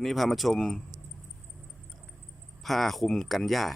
วันนี้พามาชม ผ้าคลุมกันหญ้า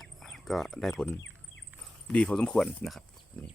ก็ได้ผลดีพอสมควรนะครับนี่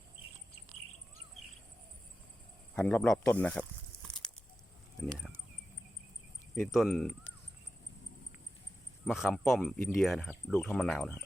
พันรอบๆต้นนะครับอันนี้ครับนี่ต้นมะขามป้อมอินเดียนะครับลูกท่ามะนาวนะครับ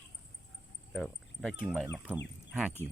แล้วได้กิ่งใหม่มาเพิ่มห้ากิ่ง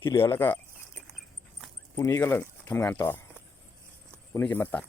ที่เหลือแล้วก็พรุ่งนี้ก็เริ่มทำงานต่อ พรุ่งนี้จะมาตัด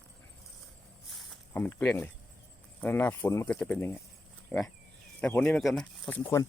ทำมันเกลี้ยงเลย แล้วหน้าฝนมันก็จะเป็นอย่างเงี้ยเห็นไหมแต่ผลนี่มันเกินนะพอสมควร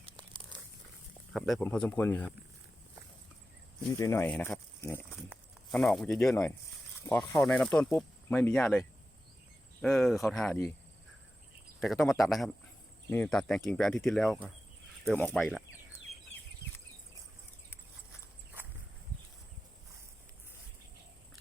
ครับได้ผลพอสมควรอยู่ครับนี่หน่อยนะครับนี่ข้างนอกมันจะเยอะหน่อย พอเข้าในลำต้นปุ๊บไม่มีหญ้าเลย เออ เขาท่าดี แต่ก็ต้องมาตัดนะครับ นี่ตัดแต่งกิ่งไปอาทิตย์ที่แล้วก็เติมออกใบละ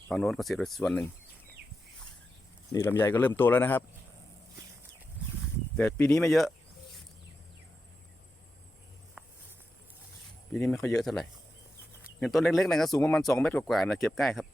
ฝั่งโน้นก็เสร็จไปส่วนหนึ่ง นี่ลำไยก็เริ่มโตแล้วนะครับ แต่ปีนี้ไม่เยอะ ปีนี้ไม่ค่อยเยอะเท่าไหร่เนี่ยต้นเล็กๆนะครับสูงประมาณสองเมตรกว่าๆนะเก็บง่ายครับ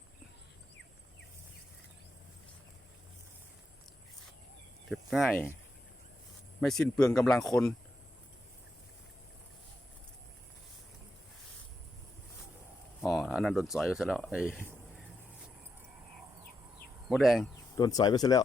เก็บง่าย ไม่สิ้นเปลืองกำลังคนอ๋ออันนั้นโดนสอยไปซะแล้วไอ้ มดแดงโดนสอยไปซะแล้ว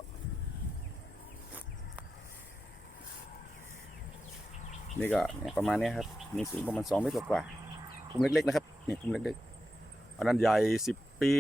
นี่ก็เนี่ยประมาณนี้ครับนี่สูงประมาณสองเมตรกว่าๆพุ่มเล็กๆนะครับนี่พุ่มเล็กๆอันนั้นใหญ่สิบปี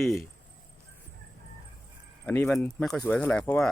อันนี้มันไม่ค่อยสวยเท่าไหร่เพราะว่า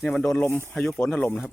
เนี่ยมันโดนลมพายุฝนถล่มนะครับ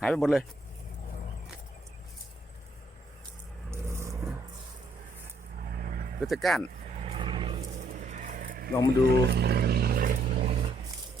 หายไปหมดเลยก็จะก้าน ลองมาดู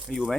ยังอยู่ไหม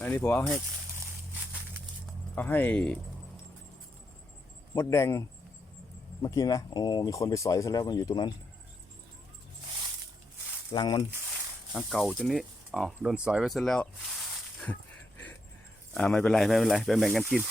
อันนี้ผมเอาให้ เอาให้ มดแดงมากินนะ โอ้ มีคนไปสอยซะแล้วมันอยู่ตรงนั้น รังมันรังเก่าจนนี้อ๋อโดนสอยไปซะแล้ว อ่าไม่เป็นไรไม่เป็นไรแบ่งกันกิน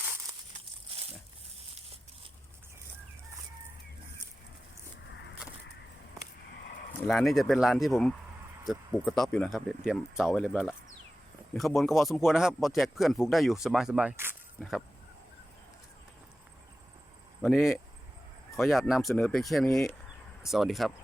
ร้านนี้จะเป็นร้านที่ผมจะปลูกกระต๊อบอยู่นะครับเตรียมเสาไว้เรียบร้อยละนี่ข้างบนก็พอสมควรนะครับพอแจกเพื่อนปลูกได้อยู่สบายๆนะครับ วันนี้ขออนุญาตนำเสนอเป็นแค่นี้ สวัสดีครับ